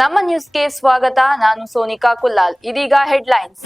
ನಮ್ಮ ನ್ಯೂಸ್ಗೆ ಸ್ವಾಗತ. ನಾನು ಸೋನಿಕಾ ಕುಲ್ಲಾಲ್. ಇದೀಗ ಹೆಡ್ಲೈನ್ಸ್.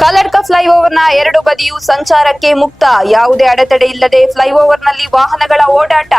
ಕಲ್ಲಡ್ಕ ಫ್ಲೈಓವರ್ನ ಎರಡು ಬದಿಯೂ ಸಂಚಾರಕ್ಕೆ ಮುಕ್ತ. ಯಾವುದೇ ಅಡೆತಡೆ ಇಲ್ಲದೆ ಫ್ಲೈಓವರ್ನಲ್ಲಿ ವಾಹನಗಳ ಓಡಾಟ.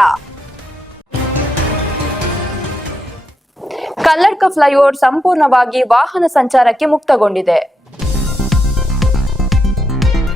ಕಲ್ಲಡ್ಕ ಫ್ಲೈಓವರ್ ಸಂಪೂರ್ಣವಾಗಿ ವಾಹನ ಸಂಚಾರಕ್ಕೆ ಮುಕ್ತಗೊಂಡಿದೆ.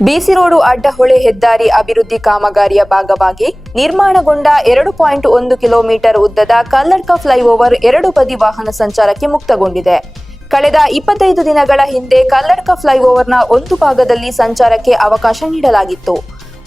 ಬಿಸಿ ರೋಡು ಅಡ್ಡಹೊಳೆ ಹೆದ್ದಾರಿ ಅಭಿವೃದ್ಧಿ ಕಾಮಗಾರಿಯ ಭಾಗವಾಗಿ ನಿರ್ಮಾಣಗೊಂಡ ಎರಡು ಪಾಯಿಂಟ್ ಒಂದು ಕಿಲೋಮೀಟರ್ ಉದ್ದದ ಕಲ್ಲಡ್ಕ ಫ್ಲೈಓವರ್ ಎರಡು ಬದಿ ವಾಹನ ಸಂಚಾರಕ್ಕೆ ಮುಕ್ತಗೊಂಡಿದೆ. ಕಳೆದ ಇಪ್ಪತ್ತೈದು ದಿನಗಳ ಹಿಂದೆ ಕಲ್ಲಡ್ಕ ಫ್ಲೈಓವರ್ನ ಒಂದು ಭಾಗದಲ್ಲಿ ಸಂಚಾರಕ್ಕೆ ಅವಕಾಶ ನೀಡಲಾಗಿತ್ತು.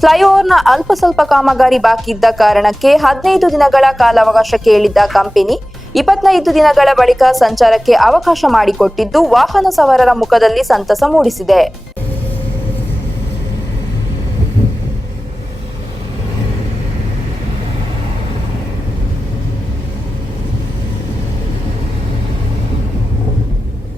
ಫ್ಲೈಓವರ್ನ ಅಲ್ಪ ಸ್ವಲ್ಪ ಕಾಮಗಾರಿ ಬಾಕಿ ಇದ್ದ ಕಾರಣಕ್ಕೆ ಹದಿನೈದು ದಿನಗಳ ಕಾಲಾವಕಾಶ ಕೇಳಿದ್ದ ಕಂಪನಿ ಇಪ್ಪತ್ತೈದು ದಿನಗಳ ಬಳಿಕ ಸಂಚಾರಕ್ಕೆ ಅವಕಾಶ ಮಾಡಿಕೊಟ್ಟಿದ್ದು ವಾಹನ ಸವಾರರ ಮುಖದಲ್ಲಿ ಸಂತಸ ಮೂಡಿಸಿದೆ.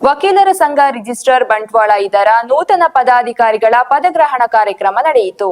ವಕೀಲರ ಸಂಘ ರಿಜಿಸ್ಟ್ರಾರ್ ಬಂಟ್ವಾಳ ಇದರ ನೂತನ ಪದಾಧಿಕಾರಿಗಳ ಪದಗ್ರಹಣ ಕಾರ್ಯಕ್ರಮ ನಡೆಯಿತು.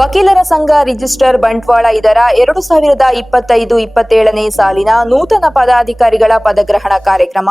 ವಕೀಲರ ಸಂಘ ರಿಜಿಸ್ಟರ್ ಬಂಟ್ವಾಳ ಇದರ ಎರಡು ಸಾವಿರದ ಇಪ್ಪತ್ತೈದು ಇಪ್ಪತ್ತೇಳನೇ ಸಾಲಿನ ನೂತನ ಪದಾಧಿಕಾರಿಗಳ ಪದಗ್ರಹಣ ಕಾರ್ಯಕ್ರಮ.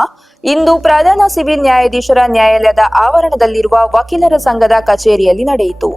ಇಂದು ಪ್ರಧಾನ ಸಿವಿಲ್ ನ್ಯಾಯಾಧೀಶರ ನ್ಯಾಯಾಲಯದ ಆವರಣದಲ್ಲಿರುವ ವಕೀಲರ ಸಂಘದ ಕಚೇರಿಯಲ್ಲಿ ನಡೆಯಿತು.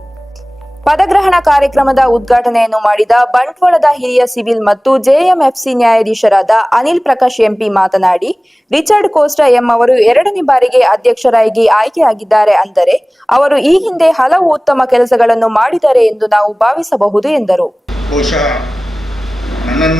ಪದಗ್ರಹಣ ಕಾರ್ಯಕ್ರಮದ ಉದ್ಘಾಟನೆಯನ್ನು ಮಾಡಿದ ಬಂಟ್ವಾಳದ ಹಿರಿಯ ಸಿವಿಲ್ ಮತ್ತು ಜೆಎಂಎಫ್ಸಿ ನ್ಯಾಯಾಧೀಶರಾದ ಅನಿಲ್ ಪ್ರಕಾಶ್ ಎಂಪಿ ಮಾತನಾಡಿ, ರಿಚರ್ಡ್ ಕೋಸ್ಟಾ ಎಂ ಅವರು ಎರಡನೇ ಬಾರಿಗೆ ಅಧ್ಯಕ್ಷರಾಗಿ ಆಯ್ಕೆಯಾಗಿದ್ದಾರೆ ಅಂದರೆ, ಅವರು ಈ ಹಿಂದೆ ಹಲವು ಉತ್ತಮ ಕೆಲಸಗಳನ್ನು ಮಾಡಿದ್ದಾರೆ ಎಂದು ನಾವು ಭಾವಿಸಬಹುದು ಎಂದರು.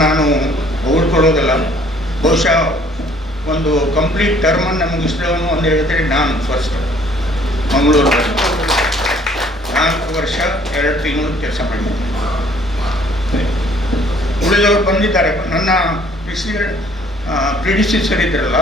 ನಾನು ಒಂದು ಕಂಪ್ಲೀಟ್ ಟರ್ಮನ್ನು ಮುಗಿಸಿದವನು ಅಂತ ಹೇಳಿದ್ರೆ ನಾನು ಫಸ್ಟ್ ಮಂಗಳೂರಲ್ಲಿ ನಾಲ್ಕು ವರ್ಷ, ಎರಡು ತಿಂಗಳು ಕೆಲಸ ಮಾಡಿದ್ದೆ ಉಳಿದವರು ಬಂದಿದ್ದಾರೆ. ನನ್ನ ಪ್ರಿಡಿಸಿಸರ್ ಇದ್ರಲ್ಲ,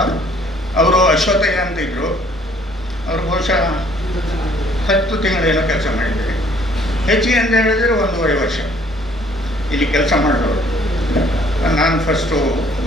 ಅವರು ಅಶ್ವಥಯ್ಯ ಅಂತ ಇದ್ದರು ಅವರು ಬಹುಶಃ ಹತ್ತು ತಿಂಗಳೇನೋ ಕೆಲಸ ಮಾಡಿದ್ದಾರೆ. ಹೆಚ್ಚಿಗೆ ಅಂತ ಹೇಳಿದರೆ ಒಂದೂವರೆ ವರ್ಷ ಇಲ್ಲಿ ಕೆಲಸ ಮಾಡೋರು ನಾನು ಫಸ್ಟು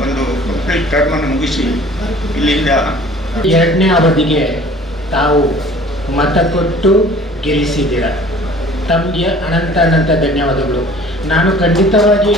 ಒಂದು ಕಂಪ್ಲೀಟ್ ಟರ್ಮನ್ನು ಮುಗಿಸಿ ಇಲ್ಲಿಂದ ಎರಡನೇ ಅವಧಿಗೆ ತಾವು ಮತ ಕೊಟ್ಟು ಗೆಲ್ಲಿಸಿದ್ದೀರ ತಮಗೆ ಅನಂತ ಅನಂತ ಧನ್ಯವಾದಗಳು. ನಾನು ಖಂಡಿತವಾಗಿ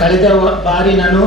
ಕಳೆದ ಬಾರಿ ನಾನು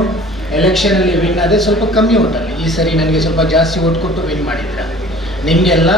ಎಲೆಕ್ಷನಲ್ಲಿ ವಿನ್ ಆದರೆ ಸ್ವಲ್ಪ ಕಮ್ಮಿ ಓಟಲ್ಲಿ. ಈ ಸರಿ ನನಗೆ ಸ್ವಲ್ಪ ಜಾಸ್ತಿ ಓಟ್ ಕೊಟ್ಟು ವಿನ್ ಮಾಡಿದ್ದೀರ. ನಿಮಗೆಲ್ಲ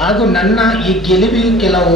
ಹಾಗೂ ನನ್ನ ಈ ಗೆಲುವಿಗೆ ಕೆಲವು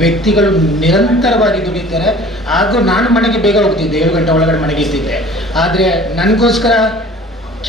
ವ್ಯಕ್ತಿಗಳು ನಿರಂತರವಾಗಿ ದುಡಿತಾರೆ. ಹಾಗೂ ನಾನು ಮನೆಗೆ ಬೇಗ ಹೋಗ್ತಿದ್ದೆ. ಏಳು ಗಂಟೆ ಒಳಗಡೆ ಮನೆಗೆ ಇದ್ದಿದ್ದೆ. ಆದರೆ ನನಗೋಸ್ಕರ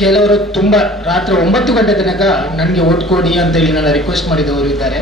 ಕೆಲವರು ತುಂಬ ರಾತ್ರಿ ಒಂಬತ್ತು ಗಂಟೆ ತನಕ ನನಗೆ ಓಟ್ ಕೊಡಿ ಅಂತೇಳಿ ನನ್ನ ರಿಕ್ವೆಸ್ಟ್ ಮಾಡಿದವರು ಇದ್ದಾರೆ.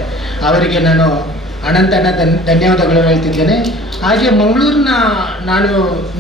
ಅವರಿಗೆ ನಾನು ಅನಂತ ಧನ್, ಧನ್ಯವಾದಗಳು ಹೇಳ್ತಿದ್ದೇನೆ. ಹಾಗೆ ಮಂಗಳೂರಿನ ನಾನು,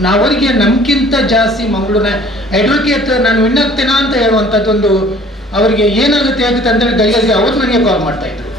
ನಾವರಿಗೆ ನಮ್ಗಿಂತ ಜಾಸ್ತಿ ಮಂಗಳೂರಿನ ಅಡ್ವೊಕೇಟ್ ನಾನು ವಿನ್ ಆಗ್ತೇನಾ ಅಂತ ಹೇಳುವಂಥದ್ದೊಂದು ಅವರಿಗೆ ಏನಾಗುತ್ತೆ ಆಗುತ್ತೆ ಅಂತೇಳಿ ದಯವಿಟ್ಟು ಅವರು ನನಗೆ ಕಾಲ್ ಮಾಡ್ತಾ ಇದ್ರು.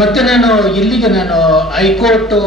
ಮತ್ತೆ ನಾನು ಇಲ್ಲಿಗೆ ನಾನು ಹೈಕೋರ್ಟು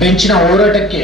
ಬೆಂಚಿನ ಹೋರಾಟಕ್ಕೆ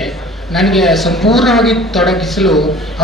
ನನಗೆ ಸಂಪೂರ್ಣವಾಗಿ ತೊಡಗಿಸಲು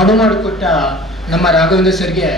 ಅಡು ಮಾಡಿಕೊಟ್ಟ ನಮ್ಮ ರಾಘವೇಂದ್ರ ಸರ್ಗೆ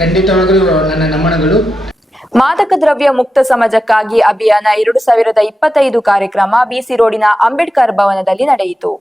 ಖಂಡಿತವಾಗಲೂ ನನ್ನ ನಮನಗಳು. ಮಾದಕ ದ್ರವ್ಯ ಮುಕ್ತ ಸಮಾಜಕ್ಕಾಗಿ ಅಭಿಯಾನ ಎರಡು ಸಾವಿರದ ಇಪ್ಪತ್ತೈದು ಕಾರ್ಯಕ್ರಮ ಬಿಸಿ ರೋಡಿನ ಅಂಬೇಡ್ಕರ್ ಭವನದಲ್ಲಿ ನಡೆಯಿತು.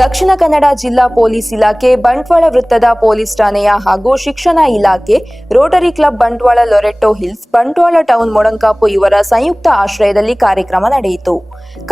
ದಕ್ಷಿಣ ಕನ್ನಡ ಜಿಲ್ಲಾ ಪೊಲೀಸ್ ಇಲಾಖೆ, ಬಂಟ್ವಾಳ ವೃತ್ತದ ಪೊಲೀಸ್ ಠಾಣೆಯ ಹಾಗೂ ಶಿಕ್ಷಣ ಇಲಾಖೆ, rotary club Bantwal Loreto hills, Bantwal town Modankapu ಇವರ ಸಂಯುಕ್ತ ಆಶ್ರಯದಲ್ಲಿ ಕಾರ್ಯಕ್ರಮ ನಡೆಯಿತು.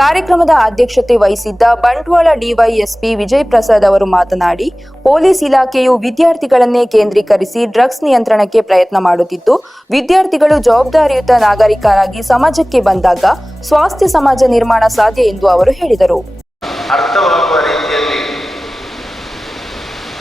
ಕಾರ್ಯಕ್ರಮದ ಅಧ್ಯಕ್ಷತೆ ವಹಿಸಿದ್ದ ಬಂಟ್ವಾಳ ಡಿವೈಎಸ್ಪಿ ವಿಜಯ್ ಪ್ರಸಾದ್ ಅವರು ಮಾತನಾಡಿ, ಪೊಲೀಸ್ ಇಲಾಖೆಯು ವಿದ್ಯಾರ್ಥಿಗಳನ್ನೇ ಕೇಂದ್ರೀಕರಿಸಿ ಡ್ರಗ್ಸ್ ನಿಯಂತ್ರಣಕ್ಕೆ ಪ್ರಯತ್ನ ಮಾಡುತ್ತಿದ್ದು, ವಿದ್ಯಾರ್ಥಿಗಳು ಜವಾಬ್ದಾರಿಯುತ ನಾಗರಿಕರಾಗಿ ಸಮಾಜಕ್ಕೆ ಬಂದಾಗ, ಸ್ವಾಸ್ಥ್ಯ ಸಮಾಜ ನಿರ್ಮಾಣ ಸಾಧ್ಯ ಎಂದು ಅವರು ಹೇಳಿದರು.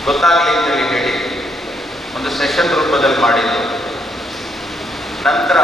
ಗೊತ್ತಾಗಲಿ ಅಂತೇಳಿ ಹೇಳಿ. ಒಂದು ಸೆಷನ್ ರೂಪದಲ್ಲಿ ಮಾಡಿದ್ದು. ನಂತರ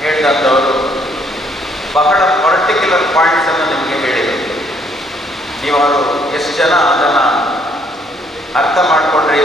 ಹೇಳಿದಂಥವರು ಬಹಳ ಪರ್ಟಿಕ್ಯುಲರ್ ಪಾಯಿಂಟ್ಸನ್ನು ನಿಮಗೆ ಹೇಳಿದರು. ನೀವು ಅವರು ಎಷ್ಟು ಜನ ಅದನ್ನು ಅರ್ಥ ಮಾಡಿಕೊಂಡ್ರಿ?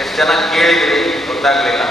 ಎಷ್ಟು ಜನ ಕೇಳಿದ್ರಿ? ಗೊತ್ತಾಗಲಿಲ್ಲ.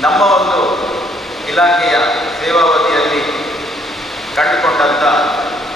ನಮ್ಮ ಒಂದು ಇಲಾಖೆಯ ಸೇವಾವಧಿಯಲ್ಲಿ ಕಂಡುಕೊಂಡಂಥ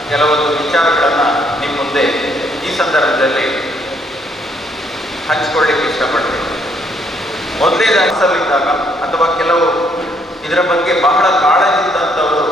ಕೆಲವೊಂದು ವಿಚಾರಗಳನ್ನು ನಿಮ್ಮ ಮುಂದೆ ಈ ಸಂದರ್ಭದಲ್ಲಿ ಹಂಚಿಕೊಳ್ಳಿಕ್ಕೆ ಇಷ್ಟಪಡ್ತೀನಿ. ಇದ್ದಾಗ ಅಥವಾ ಕೆಲವು ಇದರ ಬಗ್ಗೆ ಬಹಳ ಕಾಳಜಿ ಇದ್ದಂಥವರು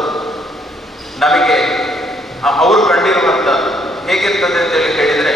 ನಮಗೆ ಅವರು ಕಂಡಿರುವಂಥ ಹೇಗಿರ್ತದೆ ಅಂತೇಳಿ ಹೇಳಿದರೆ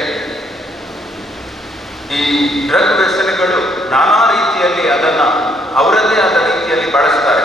ಈ ಡ್ರಗ್ ವ್ಯಸನಗಳು ನಾನಾ ರೀತಿಯಲ್ಲಿ ಅದನ್ನು ಅವರದ್ದೇ ಆದ ರೀತಿಯಲ್ಲಿ ಬಳಸ್ತಾರೆ.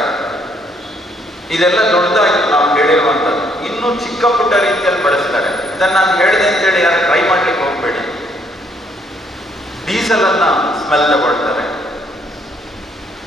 ಇದೆಲ್ಲ ದೊಡ್ಡದಾಗಿ ನಾವು ಹೇಳಿರುವಂಥದ್ದು. ಇನ್ನೂ ಚಿಕ್ಕ ಪುಟ್ಟ ರೀತಿಯಲ್ಲಿ ಬಳಸ್ತಾರೆ. ಇದನ್ನು ನಾನು ಹೇಳಿದೆ ಅಂತೇಳಿ ಯಾರು ಟ್ರೈ ಮಾಡಲಿಕ್ಕೆ ಹೋಗಬೇಡಿ. ಡೀಸೆಲನ್ನು ಸ್ಮೆಲ್ ತಗೊಳ್ತಾರೆ.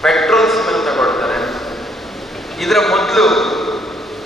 ಪೆಟ್ರೋಲ್ ಸ್ಮೆಲ್ ತಗೊಳ್ತಾರೆ. ಇದರ ಮೊದಲು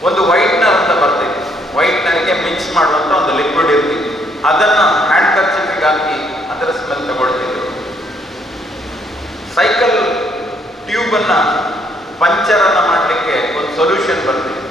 ಒಂದು ವೈಟ್ನರ್ ಅಂತ ಬರ್ತಿತ್ತು ವೈಟ್ನರ್ಗೆ ಮಿಕ್ಸ್ ಮಾಡುವಂಥ ಒಂದು ಲಿಕ್ವಿಡ್ ಇರ್ತಿ. ಅದನ್ನು ಹ್ಯಾಂಡ್ ಕರ್ಚಿಫಿಗೆ ಹಾಕಿ ಅದರ ಸ್ಮೆಲ್ ತಗೊಳ್ತಿದ್ರು. ಸೈಕಲ್ ಟ್ಯೂಬನ್ನು ಪಂಚರನ್ನು ಮಾಡಲಿಕ್ಕೆ ಒಂದು ಸೊಲ್ಯೂಷನ್ ಬರ್ತಿತ್ತು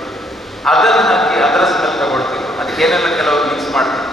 ಅದನ್ನು ಹಾಕಿ ಅದರ ಸ್ಮೆಲ್ ತಗೊಳ್ತಿದ್ರು ಅದಕ್ಕೇನೆಲ್ಲ ಕೆಲವರು ಮಿಕ್ಸ್ ಮಾಡ್ತಿದ್ರು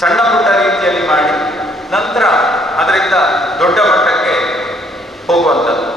ಸಣ್ಣ ಪುಟ್ಟ ರೀತಿಯಲ್ಲಿ ಮಾಡಿ ನಂತರ ಅದರಿಂದ ದೊಡ್ಡ ಮಟ್ಟಕ್ಕೆ ಹೋಗುವಂಥದ್ದು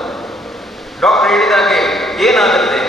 ಡಾಕ್ಟರ್ ಹೇಳಿದಾಗೆ ಏನಾಗುತ್ತೆ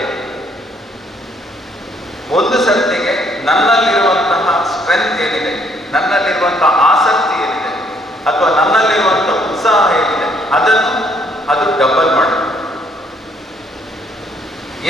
ಒಂದು ಸರ್ತಿಗೆ ನನ್ನಲ್ಲಿರುವಂತಹ ಸ್ಟ್ರೆಂತ್ ಏನಿದೆ ನನ್ನಲ್ಲಿರುವಂತಹ ಆಸಕ್ತಿ ಏನಿದೆ ಅಥವಾ ನನ್ನಲ್ಲಿರುವಂತಹ ಉತ್ಸಾಹ ಏನಿದೆ, ಅದನ್ನು ಅದು ಡಬಲ್ ಮಾಡುತ್ತೆ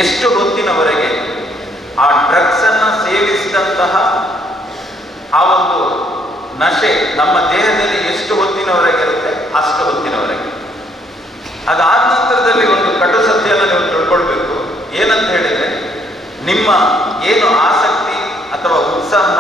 ಎಷ್ಟು ಹೊತ್ತಿನವರೆಗೆ ಆ ಡ್ರಗ್ಸ್ ಅನ್ನ ಸೇವಿಸಿದಂತಹ ಆ ಒಂದು ನಶೆ ನಮ್ಮ ದೇಹದಲ್ಲಿ ಎಷ್ಟು ಹೊತ್ತಿನವರೆಗೆ ಇರುತ್ತೆ? ಅಷ್ಟು ಹೊತ್ತಿನವರೆಗೆ. ಅದಾದ ನಂತರದಲ್ಲಿ ಒಂದು ಕಟು ಸತ್ಯನ ನೀವು ತಿಳ್ಕೊಳ್ಬೇಕು. ಏನಂತ ಹೇಳಿದ್ರೆ, ನಿಮ್ಮ ಏನು ಆಸಕ್ತಿ ಅಥವಾ ಉತ್ಸಾಹ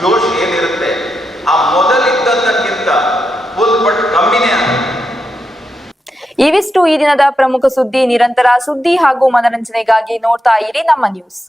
ಜೋಶ್ ಏನಿರುತ್ತೆ, ಆ ಮೊದಲಿದ್ದದ್ದಕ್ಕಿಂತ ಪಟ್ಟು ಕಮ್ಮಿನೇ ಇವಿಷ್ಟು ಈ ದಿನದ ಪ್ರಮುಖ ಸುದ್ದಿ, ನಿರಂತರ ಸುದ್ದಿ ಹಾಗೂ ಮನರಂಜನೆಗಾಗಿ ನೋಡ್ತಾ ಇರಿ ನಮ್ಮ news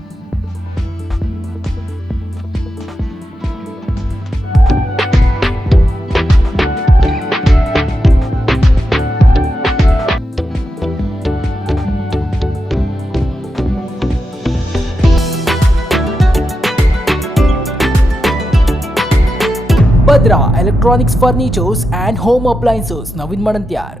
Bhadra electronics furnitures and home appliances Naveen ಮಣಂತ್ಯಾರ್